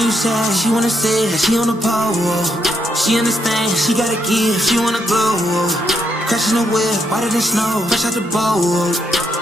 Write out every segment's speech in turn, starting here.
say she wanna say that she on the pole. She understand, she gotta give, she wanna glow. Crashing the whip, whiter than snow, fresh out the boat.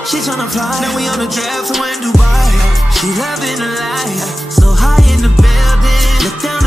She tryna fly, now we on the draft, so in Dubai. She loving the life, so high in the building. Look down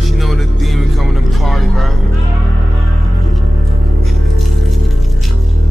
She know the demon coming to party, right?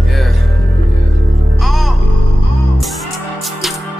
yeah. Oh.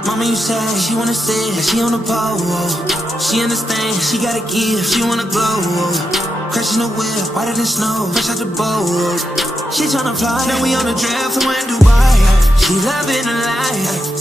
Mama, you say she wanna that she on the pole. She understand, she gotta give, she wanna glow. Crashing the whip, whiter than snow, fresh out the boat. She tryna fly, now we on the draft, so in Dubai. She loving the life,